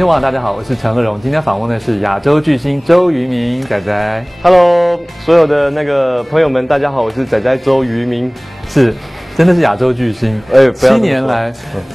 听众朋友大家好，我是陈乐荣，今天访问的是亚洲巨星周渝民仔仔。Hello，所有的那个朋友们，大家好，我是仔仔周渝民。是，真的是亚洲巨星。哎七年来，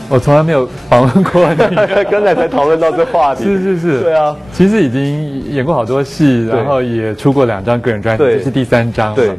我从来没有访问过你。刚才才讨论到这话题，是是是，对啊，其实已经演过好多戏，然后也出过两张个人专辑，这是第三张，对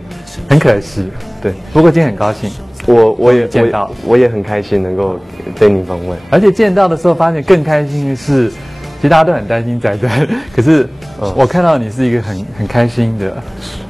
很可惜。对不过今天很高兴，我我也见到我我也很开心能够被你访问。而且见到的时候发现更开心的是，其实大家都很担心仔仔，可是嗯我看到你是一个很很开心的，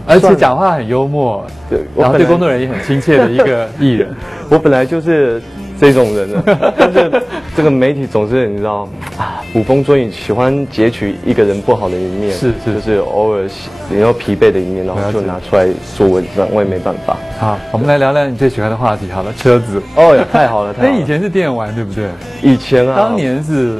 而且讲话很幽默，对然后对工作人员也很亲切的一个艺人。我本来就是这种人了，但是这个媒体总是你知道啊，捕风捉影，喜欢截取一个人不好的一面，是是就是偶尔你要疲惫的一面，然后就拿出来做文章，我也没办法。好，我们来聊聊你最喜欢的话题。好了，车子。哦，太好了，太好了。那以前是电玩，对不对？以前啊，当年是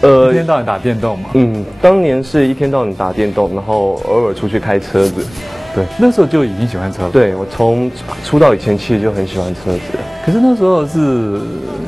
呃一天到晚打电动嘛。嗯，当年是一天到晚打电动，然后偶尔出去开车子。对，那时候就已经喜欢车了。。对我从出道以前其实就很喜欢车子，可是那时候是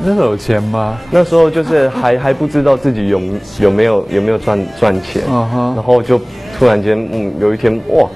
那时候有钱吗？那时候就是还 还不知道自己有有没有有没有赚赚钱，然后就突然间嗯有一天哇。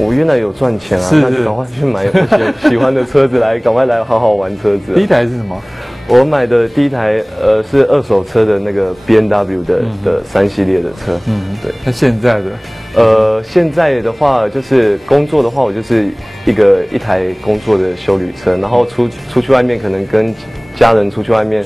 我原来有赚钱啊，是那就赶快去买我喜喜欢的车子来，赶快来好好玩车子。第一台是什么？我买的第一台呃是二手车的那个 B N W 的、的三系列的车，嗯，对。那现在的？呃，现在的话就是工作的话，我就是一个一台工作的修旅车，然后出出去外面可能跟家人出去外面，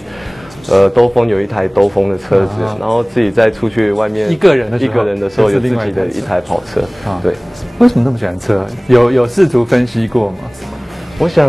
呃，兜风有一台兜风的车子，啊。然后自己再出去外面一个人的一个人的时候有自己的一台跑车，啊对，为什么那么喜欢车？有有试图分析过吗？我想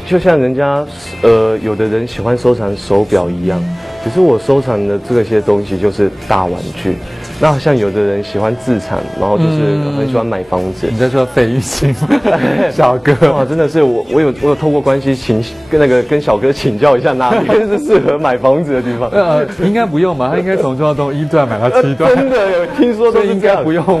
就像人家呃有的人喜欢收藏手表一样，只是我收藏的这些东西就是大玩具。那像有的人喜欢自产，然后就是嗯很喜欢买房子，你在说费玉清 小哥哇，哥？真的是我，我有我有透过关系请跟那个跟小哥请教一下，哪边 是适合买房子的地方。呃，应该不用吧，他应该从中央东一段买到七段，真的有听说所以都是这样应该不用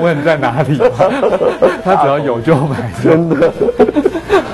问在哪里，他只要有就买。真的。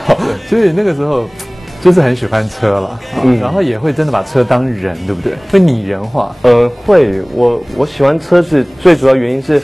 好，所以那个时候就是很喜欢车了，嗯然后也会真的把车当人，对不对？会拟人化。呃，会，我我喜欢车子，最主要原因是，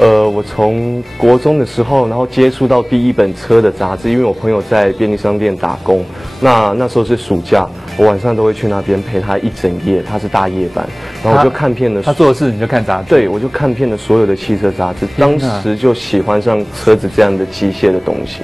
呃，我从国中的时候，然后接触到第一本车的杂志，因为我朋友在便利商店打工，那那时候是暑假，我晚上都会去那边陪他一整夜，他是大夜班，然后我就看遍了他做的事你就看杂志，对，我就看遍了所有的汽车杂志，当哪时就喜欢上车子这样的机械的东西。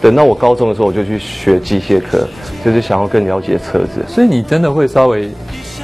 等到我高中的时候，我就去学机械科，就是想要更了解车子，所以你真的会稍微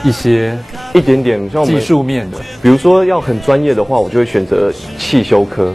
一些一点点像技，术面的。比如说要很专业的话，我就会选择汽修科。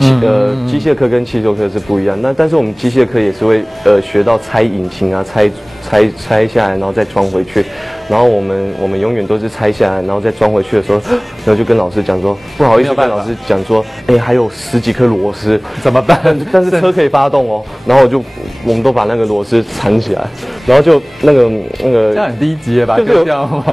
汽呃，机械科跟汽修科是不一样，那但是我们机械科也是会呃学到拆引擎啊，拆拆拆下来，然后再装回去，然后我们我们永远都是拆下来，然后再装回去的时候，然后就跟老师讲说，不好意思，跟老师讲说，哎，还有十几颗螺丝，怎么办？但是车可以发动哦，然后我就我们都把那个螺丝缠起来，然后就那个那个这样很低级耶，把它就是有割掉吗？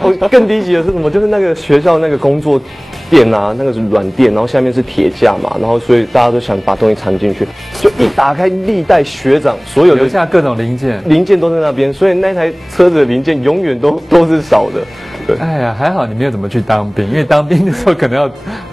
哦更低级的是什么？就是那个学校那个工作垫啊，那个是软垫，然后下面是铁架嘛，然后所以大家都想把东西藏进去，就一打开，历代学长所有的留下各种零件。零件都在那边，所以那台车子的零件永远都 都是少的。对，哎呀，还好你没有怎么去当兵，因为当兵的时候可能要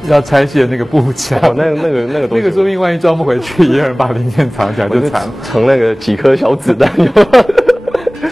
要拆卸那个部件，哦，那个那个那个 东西，那个说不定万一装不回去，也有人把零件藏起来就就藏，成那个几颗小子弹。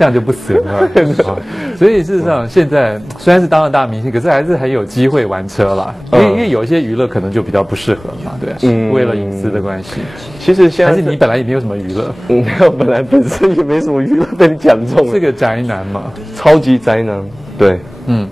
这样就不行了。啊所以事实上，现在虽然是当了大明星，可是还是很有机会玩车啦。因为嗯。因为有一些娱乐可能就比较不适合嘛，对，嗯。为了隐私的关系，其实现在还是你本来也没有什么娱乐，嗯，我 本来本身也没什么娱乐，被你讲中了，是个宅男嘛，超级宅男。对，嗯。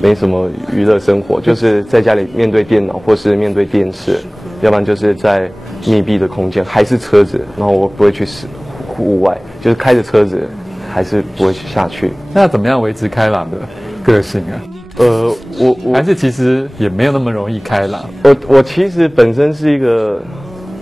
没什么娱乐生活，就是在家里面对电脑或是面对电视，要不然就是在密闭的空间，还是车子，然后我不会去室户外，就是开着车子，还是不会去下去。那怎么样维持开朗的个性啊？呃，我我还是其实也没有那么容易开朗。我我其实本身是一个，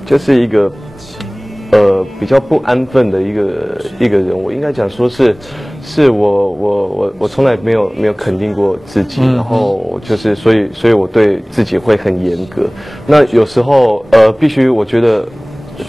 就是一个，呃，比较不安分的一个一个人。我应该讲说是，是我我我我从来没有没有肯定过自己，嗯然后就是所以所以我对自己会很严格。那有时候呃，必须我觉得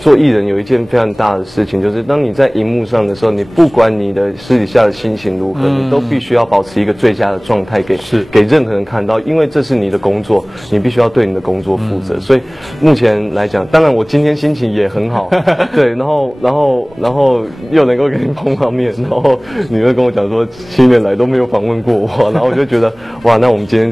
做艺人有一件非常大的事情，就是当你在荧幕上的时候，你不管你的私底下的心情如何，你都必须要保持一个最佳的状态给是。给任何人看到，因为这是你的工作，你必须要对你的工作负责。所以目前来讲，当然我今天心情也很好，对，然后然后然后又能够跟你碰到面，然后你会跟我讲说七年来都没有访问过我，然后我就觉得哇，那我们今天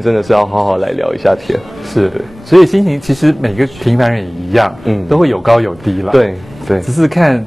真的是要好好来聊一下天。是，所以心情其实每个平凡人也一样，嗯，都会有高有低了。对对只是看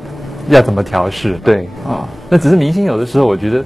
要怎么调试。对，啊，那只是明星有的时候我觉得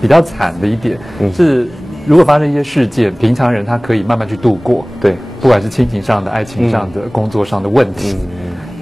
比较惨的一点、嗯是，如果发生一些事件，平常人他可以慢慢去度过，对，不管是亲情上的、爱情上的、工作上的问题，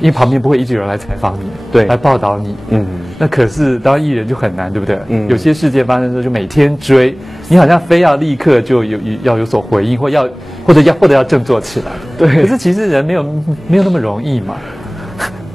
因为旁边不会一直有人来采访你，对来报道你，嗯。那可是当艺人就很难，对不对？嗯有些事件发生之后就每天追，你好像非要立刻就有有要有所回应，或要或者要或者要振作起来。对可是其实人没有没有那么容易嘛。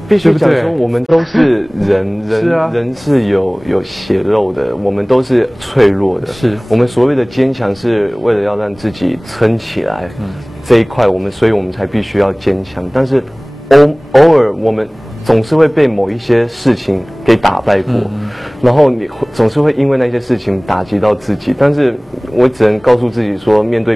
必须讲说，我们都是人，人是啊人是有有血肉的，我们都是脆弱的。是我们所谓的坚强，是为了要让自己撑起来。嗯这一块我们，所以我们才必须要坚强。但是偶偶尔我们总是会被某一些事情给打败过，嗯然后你会总是会因为那些事情打击到自己。但是我只能告诉自己说，面对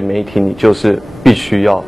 媒体，你就是必须要。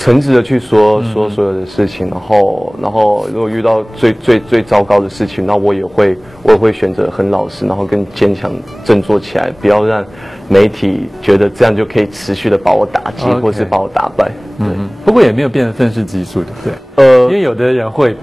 诚挚的去说说所有的事情，然后然后如果遇到最最最糟糕的事情，那我也会我也会选择很老实，然后更坚强振作起来，不要让媒体觉得这样就可以持续的把我打击或是把我打败。嗯，不过也没有变得愤世嫉俗，对不对？呃因为有的人会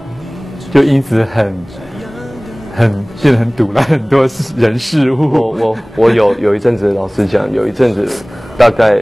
就因此很很变得很堵了很多事人事我物。我我有有一阵子，老实讲，有一阵子大概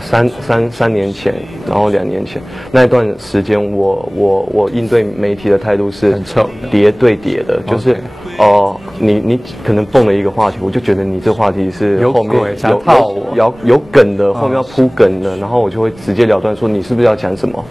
三三三年前，然后两年前那一段时间，我我我应对媒体的态度是很臭叠对叠的，就是哦、你你可能蹦了一个话题，我就觉得你这话题是有后面有套有有梗的，后面要铺梗的，然后我就会直接了断说你是不是要讲什么，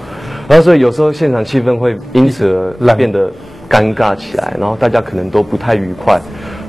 然后所以有时候现场气氛会因此而变得尴尬起来，然后大家可能都不太愉快，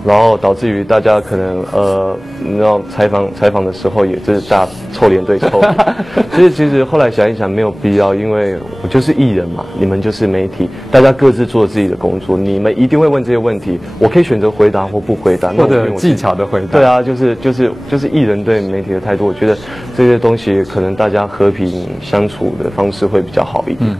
然后导致于大家可能呃，你知道采访采访的时候也是大臭脸对臭脸。所以其实后来想一想没有必要，因为我就是艺人嘛，你们就是媒体，大家各自做自己的工作，你们一定会问这些问题，我可以选择回答或不回答，那或者技巧的回答，对，啊，就是就是就是艺人对媒体的态度，我觉得这些东西可能大家和平相处的方式会比较好一点。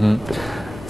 嗯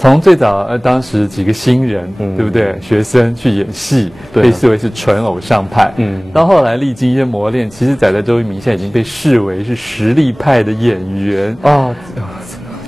从最早呃当时几个新人，嗯对不对？学生去演戏，被视为是纯偶像派，嗯到后来历经一些磨练，其实仔仔周渝民现在已经被视为是实力派的演员，哦，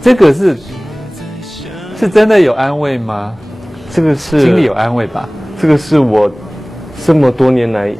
这个是是真的有安慰吗？这个是心里有安慰吧？这个是我这么多年来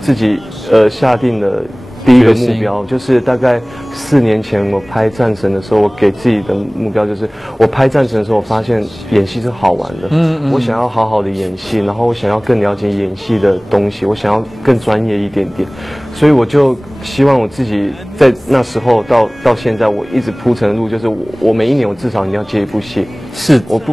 自己呃下定的第一个目标，就是大概四年前我拍《战神》的时候，我给自己的目标就是，我拍《战神》的时候，我发现演戏是好玩的，嗯嗯。我想要好好的演戏，然后我想要更了解演戏的东西，我想要更专业一点点，所以我就希望我自己在那时候到到现在，我一直铺成的路，就是我我每一年我至少一定要接一部戏，是我不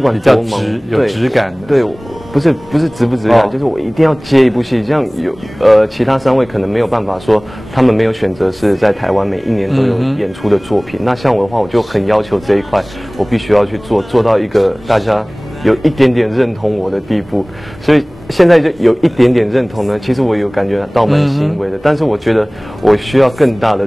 管比较多忙质有对质感的，对，我不是不是值不值得，哦就是我一定要接一部戏。这样有呃，其他三位可能没有办法说，他们没有选择是在台湾每一年都有演出的作品。那像我的话，我就很要求这一块，我必须要去做，做到一个大家有一点点认同我的地步。所以现在就有一点点认同呢，其实我有感觉到蛮欣慰的。但是我觉得我需要更大的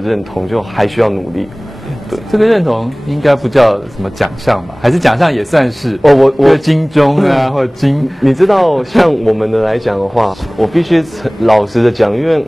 认同，就还需要努力。这个认同应该不叫什么奖项吧？还是奖项也算是？哦我我比如金钟啊，或者金你知道，像我们的来讲的话，我必须老实的讲，因为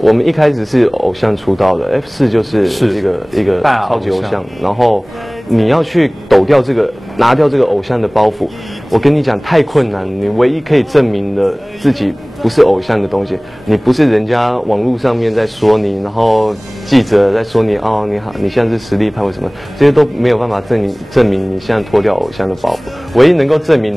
我们一开始是偶像出道的，F 四就是是一个一个超级偶像像，然后你要去抖掉这个，拿掉这个偶像的包袱，我跟你讲太困难。你唯一可以证明的自己不是偶像的东西，你不是人家网络上面在说你，然后记者在说你哦，你好，你现在是实力派或什么，这些都没有办法证明证明你现在脱掉偶像的包袱。唯一能够证明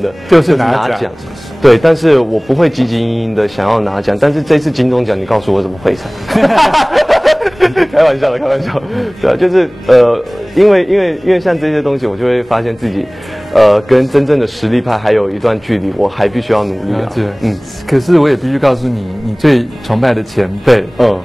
的就是拿奖对，但是我不会汲汲营营的想要拿奖，但是这次金钟奖，你告诉我怎么会才？开玩笑的，开玩笑。对啊，就是呃，因为因为因为像这些东西，我就会发现自己，呃，跟真正的实力派还有一段距离，我还必须要努力啊。对。嗯可是我也必须告诉你，你最崇拜的前辈，嗯，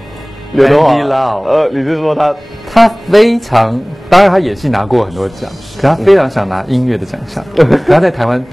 刘德华呃，你是说他？他非常当然他演戏拿过很多奖，可他非常想拿音乐的奖项，可他在台湾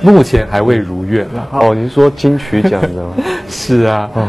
目前还未如愿了。哦，你是说金曲奖的吗？是啊，哦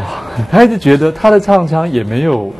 他一直觉得他的唱腔也没有，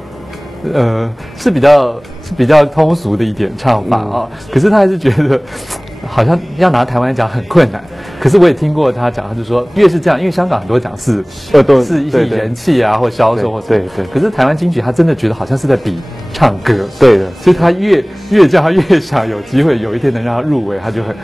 呃，是比较是比较通俗的一点唱法啊。可是他还是觉得，好像要拿台湾奖很困难。可是我也听过他讲，他就说越是这样，因为香港很多奖是呃都是一些人气啊或销售或者对对可是台湾金曲他真的觉得好像是在比唱歌，对的，所以他越越这样，他越想有机会有一天能让他入围，他就很，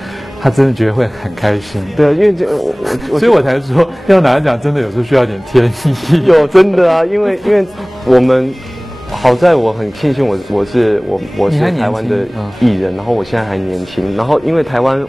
他真的觉得会很开心。对啊，因为这我我所以我才说要拿奖，真的有时候需要点天意。有真的啊，因为因为我们好在我很庆幸我我是我我是台湾的嗯艺人，然后我现在还年轻，然后因为台湾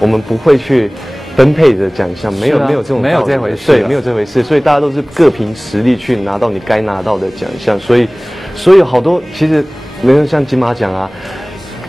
我们不会去分配的奖项，没有、啊没有这种没有这回事对，啊没有这回事，所以大家都是各凭实力去拿到你该拿到的奖项，所以所以好多其实没有像金马奖啊。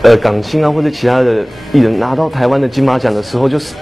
呃，港星啊，或者其他的艺人拿到台湾的金马奖的时候，就是，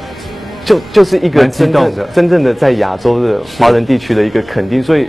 就就是一个真正动的真正的在亚洲的华人地区的一个肯定，所以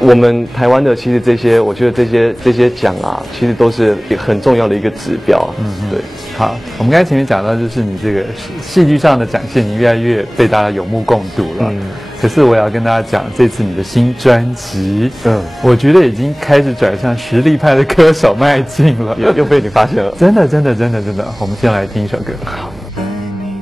我们台湾的其实这些，我觉得这些这些奖啊，其实都是很重要的一个指标啊。嗯对。好，我们刚才前面讲到，就是你这个戏剧上的展现，你越来越被大家有目共睹了。嗯可是我要跟大家讲，这次你的新专辑，嗯我觉得已经开始转向实力派的歌手迈进了。又又被你发现了。真的，真的，真的，真的。我们先来听一首歌。好爱你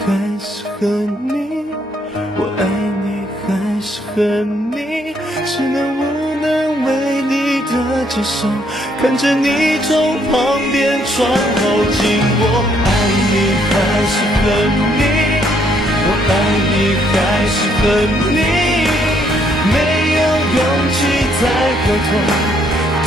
还是恨你？我爱你还是恨你？只能接受，看着你从旁边窗口经过。爱你还是恨你？我爱你还是恨你？没有勇气再回头，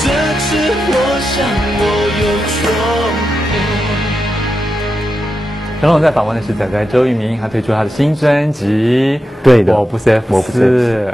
这次我想我又错过过。陈龙在访问的是仔仔周渝民，他推出他的新专辑。对的我不是 F 我不四。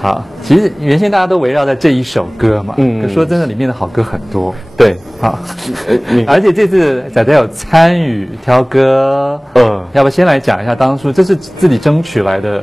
好，其实原先大家都围绕在这一首歌嘛。嗯可说真的，里面的好歌很多。对，好，而且这次仔仔有参与挑歌。嗯要不先来讲一下当初这是自己争取来的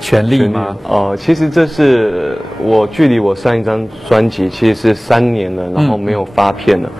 权利吗？哦、其实这是我距离我上一张专辑其实是三年了，然后没有发片了。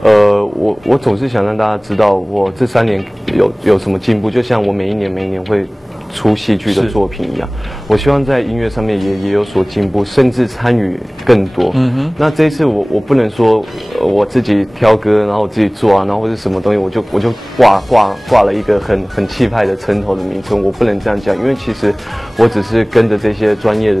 呃，我我总是想让大家知道我这三年有有什么进步，就像我每一年每一年会出戏剧的作品一样。我希望在音乐上面也也有所进步，甚至参与更多。嗯哼。那这一次我我不能说、呃我自己挑歌，然后我自己做啊，然后或者什么东西，我就我就挂挂挂了一个很很气派的称头的名称，我不能这样讲，因为其实我只是跟着这些专业的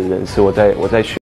人士，我在我在学。